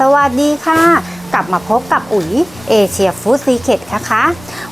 สวัสดีค่ะ กลับมาพบกับอุ๋ยเอเชียฟู้ดซีเคทนะคะ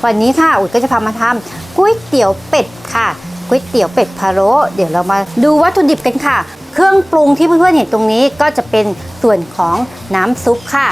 วันนี้ค่ะอุ๋ยก็จะพามาทำก๋วยเตี๋ยวเป็ดค่ะก๋วยเตี๋ยวเป็ดพะโล้เดี๋ยวเรามาดูวัตถุดิบกันค่ะ เครื่องปรุงที่เพื่อนๆเห็นตรงนี้ก็จะเป็นส่วนของน้ำซุปค่ะ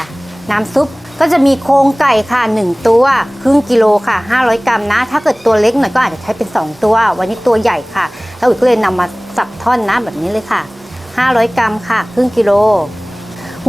น้ำซุปก็จะมีโครงไก่ค่ะ 1 ตัวครึ่งกิโลค่ะ 500 กรัมนะ ถ้าเกิดตัวเล็กหน่อยก็อาจจะใช้เป็น 2 ตัว วันนี้ตัวใหญ่ค่ะ แล้วอุ๋ยก็เลยนำมาสับท่อนนะแบบนี้เลยค่ะ 500 กรัมค่ะ ครึ่งกิโล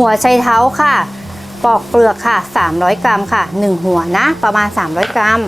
หัวไชเท้าค่ะ ปอกเปลือกค่ะ 300 กรัมค่ะ 1 หัวนะ ประมาณ 300 กรัม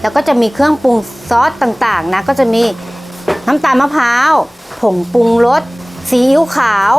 แล้วก็จะมีเครื่องปรุงซอสต่างๆนะ ก็จะมีน้ำตาลมะพร้าว ผงปรุงรส ซีอิ๊วขาว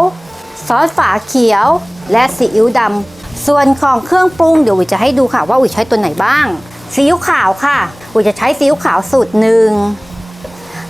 ซอสฝาเขียว และซีอิ๊วดำ ส่วนของเครื่องปรุงเดี๋ยวอุ๋ยจะให้ดูค่ะว่าอุ๋ยใช้ตัวไหนบ้าง ซีอิ๊วขาวค่ะ อุ๋ยจะใช้ซีอิ๊วขาวสูตรหนึ่ง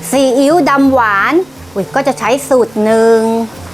ซีอิ๊วดำหวาน อุ๋ยก็จะใช้สูตรหนึ่ง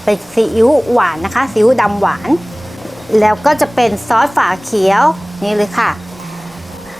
เป็นซีอิ๊วหวานนะคะซีอิ๊วดำหวาน แล้วก็จะเป็นซอสฝาเขียวนี่เลยค่ะ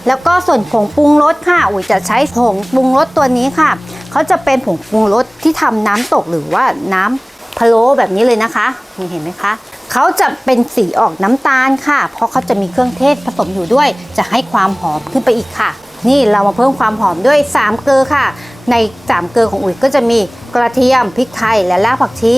แล้วก็ส่วนผงปรุงรสค่ะอุ๋ยจะใช้ผงปรุงรสตัวนี้ค่ะเขาจะเป็นผงปรุงรสที่ทำน้ำตกหรือว่าน้ำพะโล้แบบนี้เลยนะคะนี่เห็นไหมคะเขาจะเป็นสีออกน้ำตาลค่ะ เพราะเขาจะมีเครื่องเทศผสมอยู่ด้วย จะให้ความหอมขึ้นไปอีกค่ะ นี่เรามาเพิ่มความหอมด้วย 3 เกลือค่ะ ใน 3 เกลือของอุ๋ยก็จะมีกระเทียมพริกไทยและรากผักชี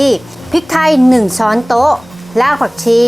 พริกไทย 1 ช้อนโต๊ะรากผักชี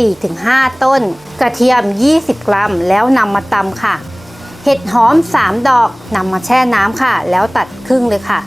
4-5 ต้น กระเทียม 20 กรัม แล้วนำมาตำค่ะ เห็ดหอม 3 ดอกนำมาแช่น้ำค่ะ แล้วตัดครึ่งเลยค่ะ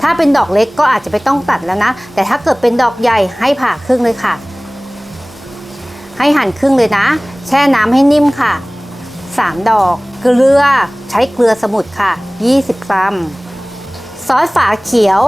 ถ้าเป็นดอกเล็กก็อาจจะไม่ต้องตัดแล้วนะ แต่ถ้าเกิดเป็นดอกใหญ่ให้ผ่าครึ่งเลยค่ะ ให้หั่นครึ่งเลยนะ แช่น้ำให้นิ่มค่ะ 3 ดอก เกลือ ใช้เกลือสมุทรค่ะ 20 กรัม ซอสฝาเขียว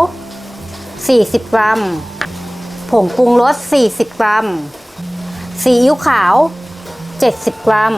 40 กรัม ผงปรุงรส 40 กรัม ซีอิ๊วขาว 70 กรัม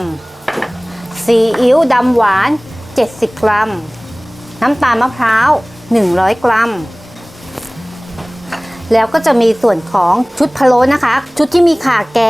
ซีอิ๊วดำหวาน 70 กรัม น้ำตาลมะพร้าว 100 กรัม แล้วก็จะมีส่วนของชุดพะโล้นะคะ ชุดที่มีข่าแก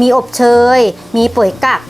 มีอบเชย มีป่วยกัก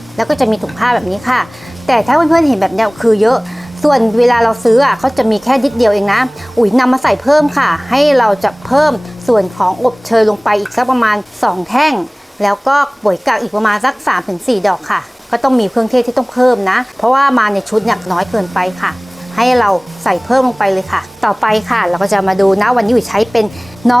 แล้วก็จะมีถุงผ้าแบบนี้ค่ะ แต่ถ้าเพื่อนๆเห็นแบบนี้คือเยอะ ส่วนเวลาเราซื้ออะเขาจะมีแค่นิดเดียวเองนะ อุ๋ยนำมาใส่เพิ่มค่ะ ให้เราจะเพิ่มส่วนของอบเชยลงไปอีกสักประมาณ 2 แท่ง แล้วก็ป่วยกักอีกประมาณสัก 3-4 ดอกค่ะ ก็ต้องมีเครื่องเทศที่ต้องเพิ่มนะ เพราะว่ามาในชุดเนี่ยน้อยเกินไปค่ะ ให้เราใส่เพิ่มลงไปเลยค่ะ ต่อไปค่ะ เราก็จะมาดูนะวันนี้อุ๋ยใช้เป็นนอ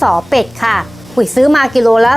สอเป็ดค่ะอุ๋ยซื้อมากิโลละ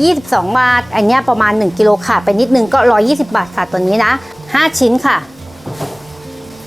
122 บาท อันนี้ประมาณ 1 กิโลค่ะ ไปนิดนึงก็ 120 บาทค่ะตัวนี้นะ 5 ชิ้นค่ะ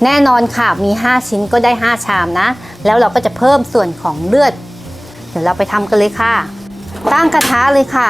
แน่นอนค่ะมี 5 ชิ้นก็ได้ 5 ชามนะ แล้วเราก็จะเพิ่มส่วนของเลือด เดี๋ยวเราไปทำกันเลยค่ะ ตั้งกระทะเลยค่ะ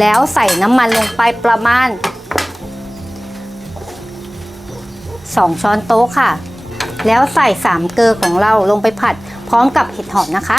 แล้วใส่น้ำมันลงไปประมาณ 2 ช้อนโต๊ะค่ะ แล้วใส่3เกลือของเราลงไปผัดพร้อมกับเห็ดหอมนะคะ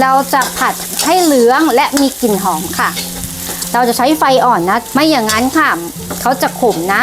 เราจะผัดให้เหลืองและมีกลิ่นหอมค่ะ เราจะใช้ไฟอ่อนนะ ไม่อย่างนั้นค่ะเขาจะขมนะ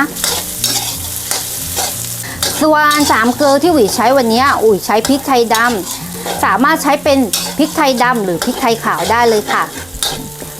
ส่วนสามเกลือที่อุ๋ยใช้วันนี้อุ๋ยใช้พริกไทยดำสามารถใช้เป็นพริกไทยดำหรือพริกไทยขาวได้เลยค่ะ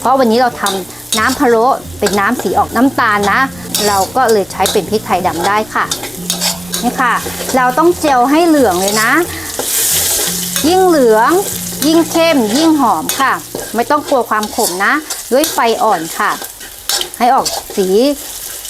เพราะวันนี้เราทำน้ำพะโล้เป็นน้ำสีออกน้ำตาลนะ เราก็เลยใช้เป็นพริกไทยดำได้ค่ะนี่ค่ะ เราต้องเจียวให้เหลืองเลยนะ ยิ่งเหลืองยิ่งเข้มยิ่งหอมค่ะ ไม่ต้องกลัวความขมนะ ด้วยไฟอ่อนค่ะ ให้ออกสี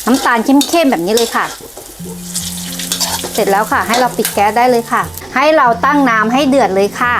น้ำตาลเข้มๆแบบนี้เลยค่ะ เสร็จแล้วค่ะ ให้เราปิดแก๊สได้เลยค่ะ ให้เราตั้งน้ำให้เดือดเลยค่ะ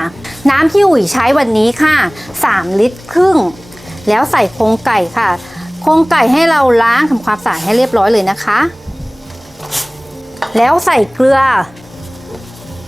น้ำที่อุ๋ยใช้วันนี้ค่ะ 3 ลิตรครึ่ง แล้วใส่โครงไก่ค่ะ โครงไก่ให้เราล้างทำความสะอาดให้เรียบร้อยเลยนะคะ แล้วใส่เกลือ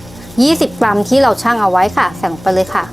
20 กรัมที่เราชั่งเอาไว้ค่ะ ใส่ลงไปเลยค่ะ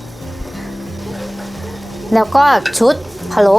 แล้วก็ชุด พะโล้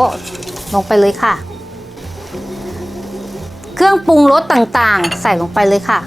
ลงไปเลยค่ะ เครื่องปรุงรสต่างๆ ใส่ลงไปเลยค่ะ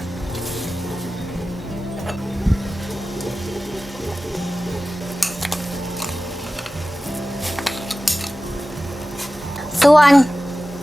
ส่วน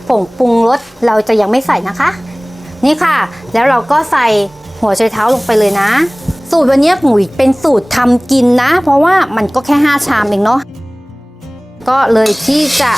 ผงปรุงรสเราจะยังไม่ใส่นะคะ นี่ค่ะ แล้วเราก็ใส่หัวไชเท้าลงไปเลยนะ สูตรวันนี้หมูเป็นสูตรทำกินนะ เพราะว่ามันก็แค่ 5 ชามเองเนาะ ก็เลยที่จะ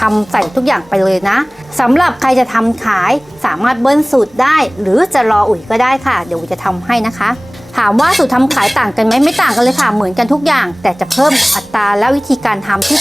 ทำใส่ทุกอย่างไปเลยนะสำหรับใครจะทำขายสามารถเบิ้ลสูตรได้ หรือจะรออุ๋ยก็ได้ค่ะ เดี๋ยวอุ๋ยจะทำให้นะคะ ถามว่าสูตรทำขายต่างกันไหมไม่ต่างกันเลยค่ะ เหมือนกันทุกอย่าง แต่จะเพิ่มอัตราและวิธีการทำที่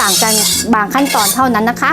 ต่างกันบางขั้นตอนเท่านั้นนะคะ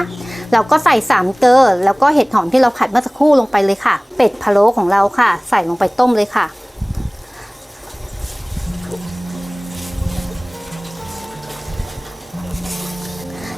เราก็ใส่สามเกลือแล้วก็เห็ดหอมที่เราผัดเมื่อสักครู่ลงไปเลยค่ะ เป็ดพะโล้ของเราค่ะ ใส่ลงไปต้มเลยค่ะ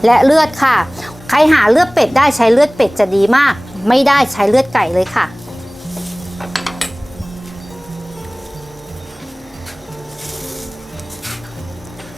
และเลือดค่ะ ใครหาเลือดเป็ดได้ใช้เลือดเป็ดจะดีมาก ไม่ได้ใช้เลือดไก่เลยค่ะ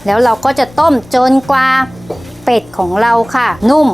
แล้วเราก็จะต้มจนกว่าเป็ดของเราค่ะ นุ่ม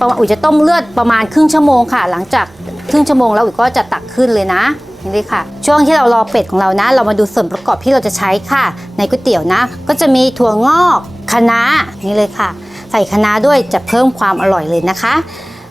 ประมาณอุ๋ยจะต้มเลือดประมาณครึ่งชั่วโมงค่ะ หลังจากครึ่งชั่วโมงแล้วอุ๋ยก็จะตักขึ้นเลยนะนี่เลยค่ะ ช่วงที่เรารอเป็ดของเรานะ เรามาดูส่วนประกอบที่เราจะใช้ค่ะ ในก๋วยเตี๋ยวนะ ก็จะมีถั่วงอกคะน้านี่เลยค่ะ ใส่คะน้าด้วยจะเพิ่มความอร่อยเลยนะคะ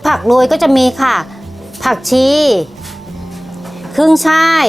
ผักโรยก็จะมีค่ะ ผักชีครึ่งช่าย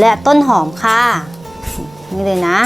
และต้นหอมค่ะนี่เลยนะ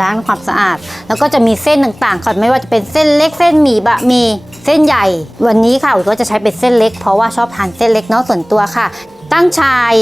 ล้างความสะอาด แล้วก็จะมีเส้นต่างๆค่ะไม่ว่าจะเป็นเส้นเล็กเส้นหมี่บะหมี่เส้นใหญ่ วันนี้ค่ะก็จะใช้เป็นเส้นเล็ก เพราะว่าชอบทานเส้นเล็กเนาะส่วนตัวค่ะ ตั้งชาย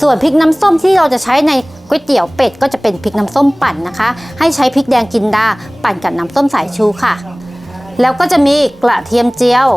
ส่วนพริกน้ำส้มที่เราจะใช้ใน ก๋วยเตี๋ยวเป็ดก็จะเป็นพริกน้ำส้มปั่นนะคะ ให้ใช้พริกแดงกินดาปั่นกับน้ำส้มสายชูค่ะ แล้วก็จะมีกระเทียมเจียว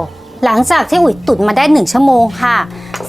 หลังจากที่อุ๋ยตุ๋นมาได้ 1 ชั่วโมงค่ะ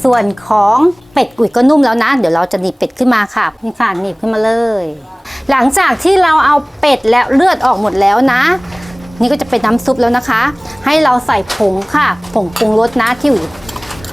ส่วนของเป็ดอุ๋ยก็นุ่มแล้วนะ เดี๋ยวเราจะหนีบเป็ดขึ้นมาค่ะนี่ค่ะหนีบขึ้นมาเลย หลังจากที่เราเอาเป็ดและเลือดออกหมดแล้วนะนี่ก็จะเป็นน้ำซุปแล้วนะคะ ให้เราใส่ผงค่ะ ผงปรุงรสนะที่อุ๋ย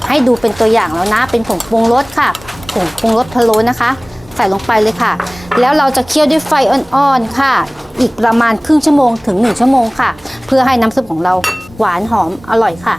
ให้ดูเป็นตัวอย่างแล้วนะ เป็นผงปรุงรสค่ะ ผงปรุงรสพะโล้นะคะ ใส่ลงไปเลยค่ะ แล้วเราจะเคี่ยวด้วยไฟอ่อนๆค่ะ อีกประมาณครึ่งชั่วโมงถึง 1 ชั่วโมงค่ะ เพื่อให้น้ำซุปของเราหวานหอมอร่อยค่ะ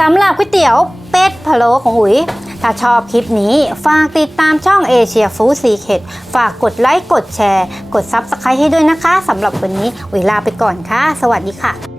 สำหรับก๋วยเตี๋ยวเป็ดพะโล้ของอุ๋ยถ้าชอบคลิปนี้ ฝากติดตามช่องเอเชียฟู้ดซีเคดฝากกดไลค์ กดแชร์ กดซับสไครต์ให้ด้วยนะคะสำหรับวันนี้อุ๋ยลาไปก่อนค่ะ สวัสดีค่ะ